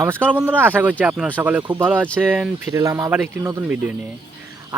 নমস্কার বন্ধুরা, আশা করছি আপনারা সকলে খুব ভালো আছেন। ফিরে এলাম আবার একটি নতুন ভিডিও নিয়ে।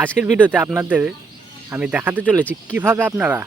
আজকের ভিডিওতে আপনাদের আমি দেখাতে চলেছি কীভাবে আপনারা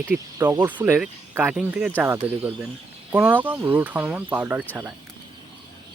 একটি টগর ফুলের কাটিং থেকে চারা তৈরি করবেন। কোনো রকম রুট হরমোন পাউডার ছাড়াই।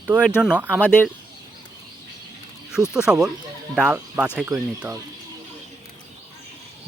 তো এর জন্য আমাদের সুস্থ সবল ডাল বাছাই করে নিতে হবে।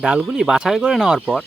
ডালগুলি বাছাই করে নেওয়ার পর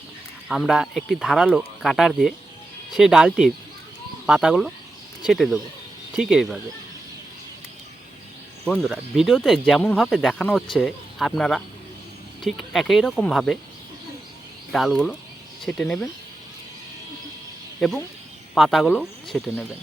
আমরা একটি ধারালো কাটার দিয়ে সেই ডালটির পাতাগুলো ছেটে দেবো। ঠিক এইভাবে। বন্ধুরা, ভিডিওতে যেমনভাবে দেখানো হচ্ছে, আপনারা ঠিক একই রকমভাবে ডালগুলো ছেটে নেবেন এবং পাতাগুলো ছেটে নেবেন।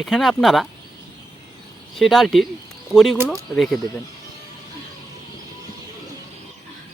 এখানে আপনারা সে ডালটির কড়িগুলো রেখে দেবেন।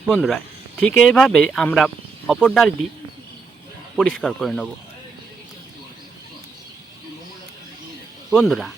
বন্ধুরা, ঠিক এইভাবেই আমরা অপর ডালটি পরিষ্কার করে নেব। বন্ধুরা,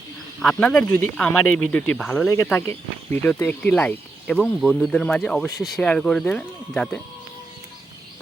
আপনাদের যদি আমার এই ভিডিওটি ভালো লেগে থাকে, ভিডিওতে একটি লাইক এবং বন্ধুদের মাঝে অবশ্যই শেয়ার করে দেবেন, যাতে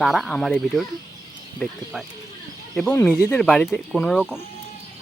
তারা আমার এই ভিডিওটি দেখতে পায়। এবং নিজেদের বাড়িতে কোনো রকম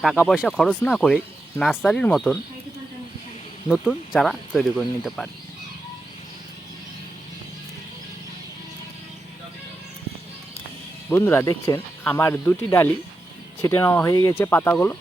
টাকা পয়সা খরচ না করে নার্সারির মতন নতুন চারা তৈরি করে নিতে পারে। বন্ধুরা, দেখছেন আমার দুটি ডালি ছেটে নেওয়া হয়ে গেছে পাতাগুলো।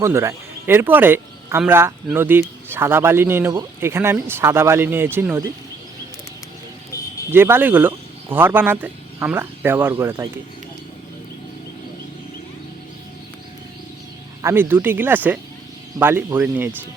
বন্ধুরা, এরপরে আমরা নদীর সাদা বালি নিয়ে নেব। এখানে আমি সাদা বালি নিয়েছি নদী। যে বালিগুলো ঘর বানাতে আমরা ব্যবহার করে থাকি। আমি দুটি গ্লাসে বালি ভরে নিয়েছি।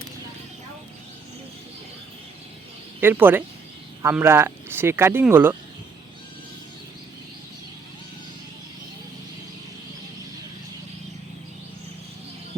এরপরে আমরা সেই কাটিংগুলো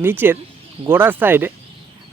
নিচের গোড়ার সাইডে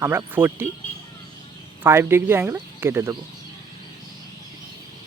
আমরা ফোরটি ফাইভ ডিগ্রি অ্যাঙ্গেলে কেটে দেবো।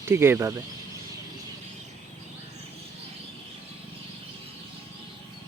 ঠিক এইভাবে।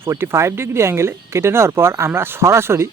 ফোরটি ফাইভ ডিগ্রি অ্যাঙ্গেলে কেটে নেওয়ার পর আমরা সরাসরি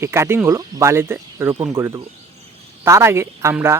এই কাটিংগুলো বালিতে রোপণ করে দেবো। তার আগে আমরা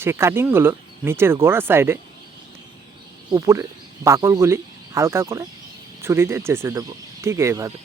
সে কাটিংগুলো নিচের গোড়ার সাইডে উপরে বাকলগুলি হালকা করে ছুরি দিয়ে চেঁচে দেবো, ঠিক এইভাবে।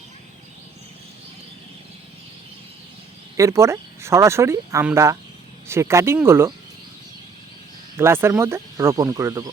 এরপরে সরাসরি আমরা সে কাটিংগুলো গ্লাসের মধ্যে রোপণ করে দেবো।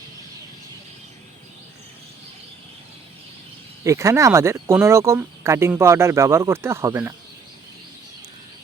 এখানে আমাদের কোনো রকম কাটিং পাউডার ব্যবহার করতে হবে না।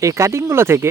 এই কাটিংগুলো থেকে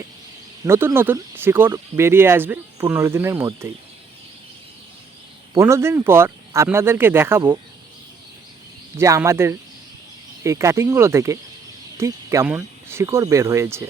নতুন নতুন শিকড় বেরিয়ে আসবে পনেরো দিনের মধ্যেই। পনেরো দিন পর আপনাদেরকে দেখাবো যে আমাদের এই কাটিংগুলো থেকে ঠিক কেমন শিকড় বের হয়েছে।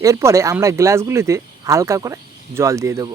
এরপরে আমরা গ্লাসগুলিতে হালকা করে জল দিয়ে দেব।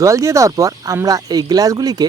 জল দিয়ে দেওয়ার পর আমরা এই গ্লাসগুলিকে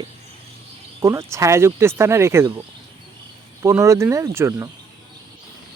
কোনো ছায়াযুক্ত স্থানে রেখে দেব পনেরো দিনের জন্য।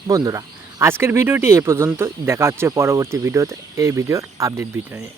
বন্ধুরা, আজকের ভিডিওটি এ পর্যন্ত। দেখা হচ্ছে পরবর্তী ভিডিওতে। এই ভিডিওর আপডেট ভিডিও নিয়ে।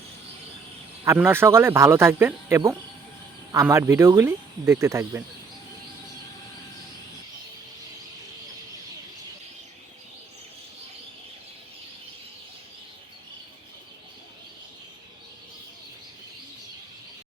আপনারা সকলে ভালো থাকবেন এবং আমার ভিডিওগুলি দেখতে থাকবেন।